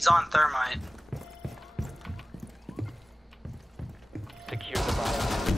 He's on thermite. Secure the biohazard.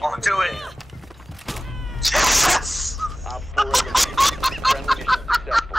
Oh, do it. Yes! Op 4 eliminated. Friendly mission successful.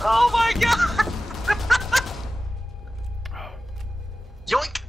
Oh my god! Yoink!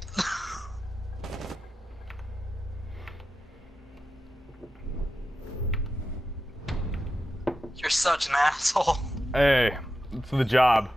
You're such an asshole. Hey, it's the job.